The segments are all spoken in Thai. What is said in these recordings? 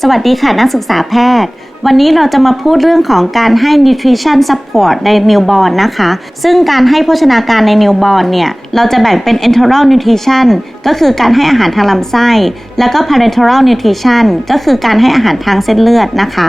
สวัสดีค่ะนักศึกษาแพทย์ วันนี้เราจะมาพูดเรื่องของการให้ nutrition support ใน newborn นะคะ ซึ่งการให้โภชนาการใน newborn เนี่ย เราจะแบ่งเป็น enteral nutrition ก็คือการให้อาหารทางลำไส้ แล้วก็ parenteral nutrition ก็คือการให้อาหารทางเส้นเลือดนะคะ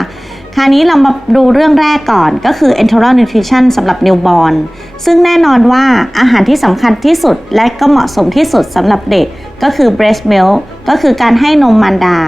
คราวนี้เรามาดูเรื่องแรกก่อนก็คือ enteral nutrition สำหรับ newborn ซึ่งแน่นอนว่าอาหารที่สำคัญที่สุดและก็เหมาะสมที่สุดสำหรับเด็กก็คือ breast milk ก็คือการให้นมมารดา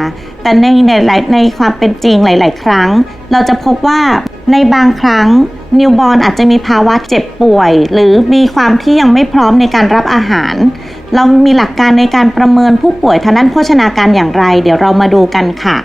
แต่ในในในความเป็นจริงหลาย ๆ ครั้ง เราจะพบว่าในบางครั้งนิวบอ r อาจจะมีภาวะเจ็บป่วย หรือมีความที่ยังไม่พร้อมในการรับอาหาร เรามีหลักการในการประเมินผู้ป่วยทางด้านโภชนาการอย่างไร เดี๋ยวเรามาดูกันค่ะ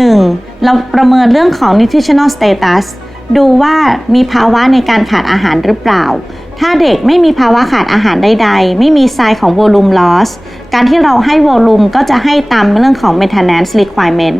1. เราประเมินเรื่องของ nutritional status ดูว่ามีภาวะในการขาดอาหารหรือเปล่า ถ้าเด็กไม่มีภาวะขาดอาหารใด ๆ ไม่มีไซน์ของ volume loss การที่เราให้ volume ก็จะให้ตามเรื่องของ maintenance requirement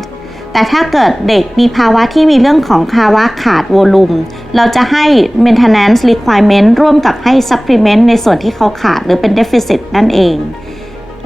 แต่ถ้าเกิดเด็กมีภาวะที่มีเรื่องของภาวะขาด volume เราจะให้ maintenance requirement ร่วมกับให้ supplement ในส่วนที่เขาขาดหรือเป็น deficit นั่นเอง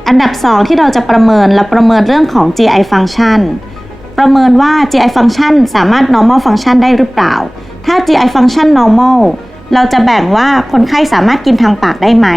อันดับ 2 ที่เราจะประเมินเราประเมินเรื่องของ GI function ประเมินว่า GI function สามารถ normal function ได้หรือเปล่า ถ้า GI function normal เราจะแบ่งว่าคนไข้สามารถกินทางปากได้ไหม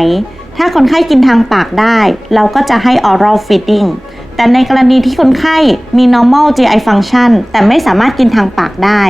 ถ้าคนไข้กินทางปากได้ เราก็จะให้ oral feeding แต่ในกรณีที่คนไข้มี normal GI function แต่ไม่สามารถกินทางปากได้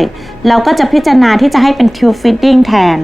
เราก็จะพิจารณาที่จะให้เป็น tube feeding แทน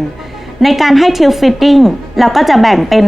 ในการให้ tube feeding เราก็จะแบ่งเป็น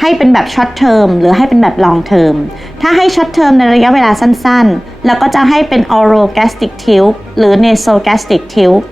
ให้เป็นแบบ short term หรือให้เป็นแบบ long term ถ้าให้ short term ในระยะเวลาสั้นๆเราก็จะให้เป็น oral gastric tube หรือ nasal gastric tube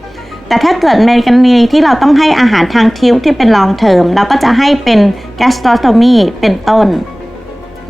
แต่ถ้าเกิดในกรณีที่เราต้องให้อาหารทางทิวที่เป็น long term เราก็จะให้เป็น gastrostomy เป็นต้น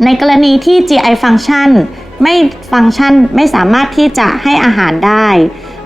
ในกรณีที่ GI function ไม่ฟังก์ชันไม่สามารถที่จะให้อาหารได้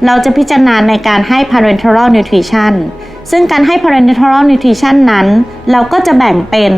เราจะพิจารณาในการให้ parenteral nutrition ซึ่งการให้ parenteral nutrition นั้น เราก็จะแบ่งเป็น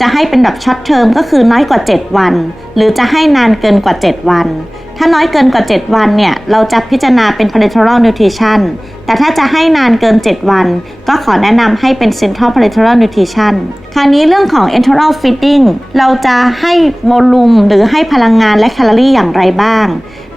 จะให้เป็นแบบ short term ก็คือน้อยกว่า 7 วัน หรือจะให้นานเกินกว่า 7 วัน ถ้าน้อยเกินกว่า 7 วันเนี่ย เราจะพิจารณาเป็น parenteral nutrition แต่ถ้าจะให้นานเกิน 7 วัน ก็ขอแนะนำให้เป็น central parenteral nutrition คราวนี้เรื่องของ enteral feeding เราจะให้โวลูมหรือให้พลังงานและแคลอรี่อย่างไรบ้าง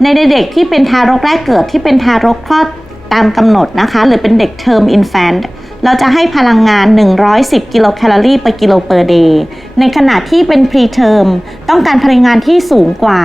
ในเด็กที่เป็นทารกแรกเกิดที่เป็นทารกคลอดตามกำหนดนะคะ หรือเป็นเด็ก term infant เราจะให้พลังงาน 110 กิโลแคลอรี่ per กิโล per day ในขณะที่เป็น preterm ต้องการพลังงานที่สูงกว่า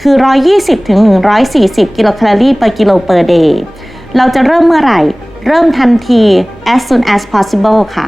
คือ 120 ถึง 140 กิโลแคลอรี่ per กิโล per day เราจะเริ่มเมื่อไหร่ เริ่มทันที as soon as possible ค่ะ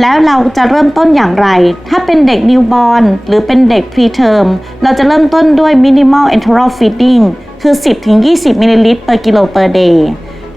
แล้วเราจะเริ่มต้นอย่างไร ถ้าเป็นเด็ก newborn หรือเป็นเด็ก preterm เราจะเริ่มต้นด้วย minimal enteral feeding คือ 10-20 มิลลิลิตร per กิโล per day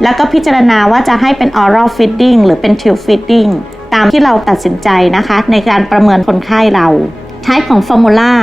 แล้วก็พิจารณาว่าจะให้เป็น oral feeding หรือเป็น tube feeding ตามที่เราตัดสินใจนะคะ ในการประเมินคนไข้เราใช้ของฟอร์มูล่า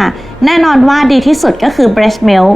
แน่นอนว่าดีที่สุดก็คือ breast milk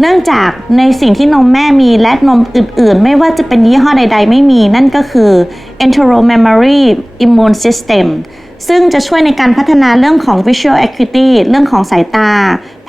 เนื่องจากในสิ่งที่นมแม่มีและนมอื่นๆ ไม่ว่าจะเป็นยี่ห้อใด ๆ ไม่มี นั่นก็คือ enteral mammary immune system ซึ่งจะช่วยในการพัฒนาเรื่องของ visual acuity เรื่องของสายตา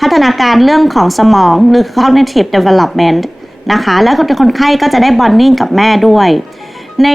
พัฒนาการเรื่องของสมองหรือ cognitive development นะคะ แล้วคนไข้ก็จะได้ bonding กับแม่ด้วย ใน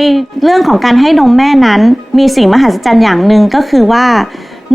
เรื่องของการให้นมแม่นั้นมีสิ่งมหัศจรรย์อย่างหนึ่งก็คือว่า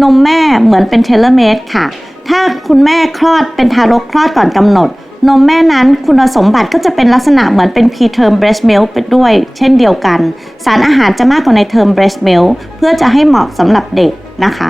นมแม่เหมือนเป็นเทเลเมดค่ะ ถ้าคุณแม่คลอดเป็นทารกคลอดก่อนกำหนด นมแม่นั้นคุณสมบัติก็จะเป็นลักษณะเหมือนเป็น preterm breast milk ไปด้วย เช่นเดียวกัน สารอาหารจะมากกว่าใน term breast milk เพื่อจะให้เหมาะสำหรับเด็กนะคะ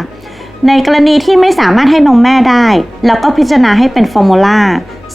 ในกรณีที่ไม่สามารถให้นมแม่ได้เราก็พิจารณาให้เป็นฟอร์มูล่า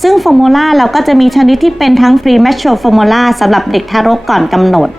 ซึ่งฟอร์มูล่าเราก็จะมีชนิดที่เป็นทั้ง premature formula สำหรับเด็กทารกก่อนกำหนด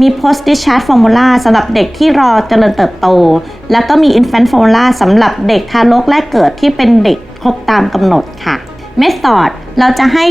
มี post discharge formula สำหรับเด็กที่รอเจริญเติบโต แล้วก็มี infant formula สำหรับเด็กทารกแรกเกิดที่เป็นเด็กครบตามกำหนดค่ะ method เราจะให้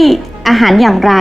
อาหารอย่างไร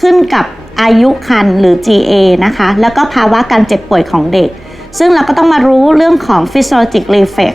ขึ้นกับอายุคันหรือ GA นะคะ แล้วก็ภาวะการเจ็บป่วยของเด็ก ซึ่งเราก็ต้องมารู้เรื่องของ physiologic reflex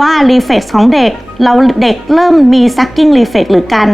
ว่า reflex ของเด็ก เราเด็กเริ่มมี sucking reflex หรือการ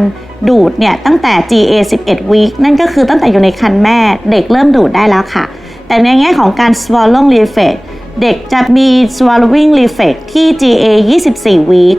ดูดเนี่ยตั้งแต่ GA 11 week นั่นก็คือตั้งแต่อยู่ในครรภ์แม่เด็กเริ่มดูดได้แล้วค่ะ แต่ในแง่ของการ swallowing reflex เด็กจะมี swallowing reflex ที่ GA 24 week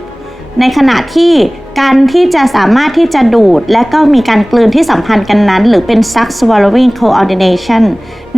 ในขณะที่การที่จะสามารถที่จะดูด และก็มีการกลืนที่สัมพันธ์กันนั้น หรือเป็น suck swallowing coordination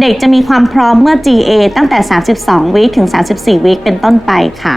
เด็กจะมีความพร้อมเมื่อ GA ตั้งแต่ 32วีคถึง 34วีคเป็นต้นไปค่ะ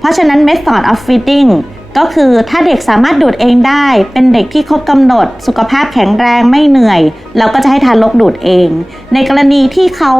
เพราะฉะนั้น method of feeding ก็คือถ้าเด็กสามารถดูดเองได้ เป็นเด็กที่ครบกำหนด สุขภาพแข็งแรงไม่เหนื่อย เราก็จะให้ทารกดูดเอง ในกรณีที่เขา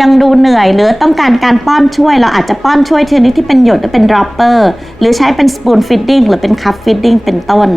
ยังดูเหนื่อย หรือต้องการการป้อนช่วย เราอาจจะป้อนช่วยชนิดที่เป็นหยดหรือเป็น dropper หรือใช้เป็น spoon feeding หรือเป็น cup feeding เป็นต้น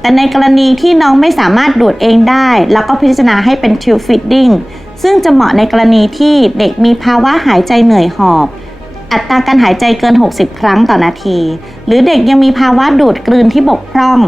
แต่ในกรณีที่น้องไม่สามารถดูดเองได้ เราก็พิจารณาให้เป็น tube feeding ซึ่งจะเหมาะในกรณีที่เด็กมีภาวะหายใจเหนื่อยหอบ อัตราการหายใจเกิน 60 ครั้งต่อนาที หรือเด็กยังมีภาวะดูดกลืนที่บกพร่อง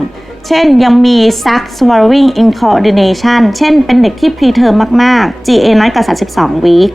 เช่นยังมี suck swallowing incoordination เช่นเป็นเด็กที่พรีเทอมมาก ๆ GA น้อยกว่า 32 วีค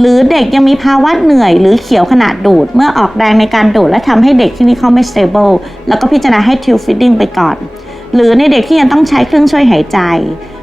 หรือเด็กยังมีภาวะเหนื่อยหรือเขียวขณะดูด เมื่อออกแรงในการดูด และทำให้เด็กที่นี่เขาไม่ stable แล้วก็พิจารณาให้ tube feeding ไปก่อน หรือในเด็กที่ยังต้องใช้เครื่องช่วยหายใจ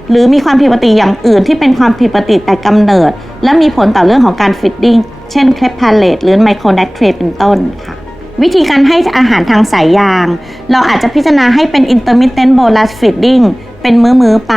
หรือมีความผิดปกติอย่างอื่นที่เป็นความผิดปกติแต่กำเนิด และมีผลต่อเรื่องของการฟิตติ้ง เช่นเครปพาเลตหรือไมโครแนทรีเป็นต้นค่ะ วิธีการให้อาหารทางสายยาง เราอาจจะพิจารณาให้เป็น intermittent bolus feeding เป็นมื้อๆไป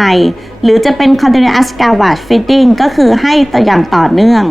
หรือจะเป็น continuous gavage feeding ก็คือให้ตอย่างต่อเนื่อง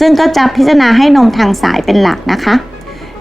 ซึ่งก็จะพิจารณาให้นมทางสายเป็นหลักนะคะ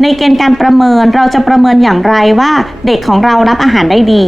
ในเกณฑ์การประเมินเราจะประเมินอย่างไรว่าเด็กของเรารับอาหารได้ดี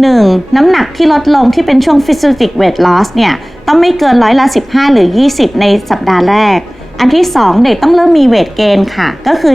1. น้ำหนักที่ลดลงที่เป็นช่วง physiologic weight loss เนี่ย ต้องไม่เกินร้อยละ 15 หรือ 20 ในสัปดาห์แรก อันที่ 2 เด็กต้องเริ่มมีเวทเกณฑ์ค่ะ ก็คือ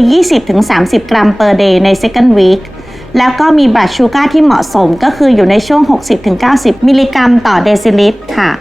20-30 กรัม per day ใน second week แล้วก็มีบลัดชูการ์ที่เหมาะสมก็คืออยู่ในช่วง 60-90 มิลลิกรัมต่อเดซิลิตรค่ะ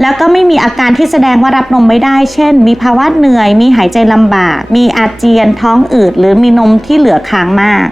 แล้วก็ไม่มีอาการที่แสดงว่ารับนมไม่ได้ เช่น มีภาวะเหนื่อย มีหายใจลำบาก มีอาเจียน ท้องอืด หรือมีนมที่เหลือค้างมาก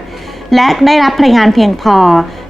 และได้รับพลังงานเพียงพอ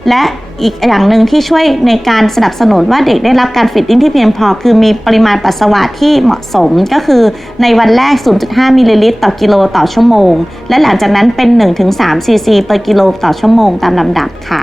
และอีกอย่างหนึ่งที่ช่วยในการสนับสนุนว่าเด็กได้รับการฟิตติ้งที่เพียงพอ คือมีปริมาณปัสสาวะที่เหมาะสมก็คือในวันแรก 0.5 มิลลิลิตร ต่อกิโลต่อชั่วโมง และหลังจากนั้นเป็น 1-3 ซีซีต่อกิโลต่อชั่วโมงตามลำดับค่ะ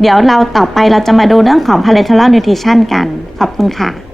เดี๋ยวเราต่อไปเราจะมาดูเรื่องของ parenteral nutrition กัน ขอบคุณค่ะ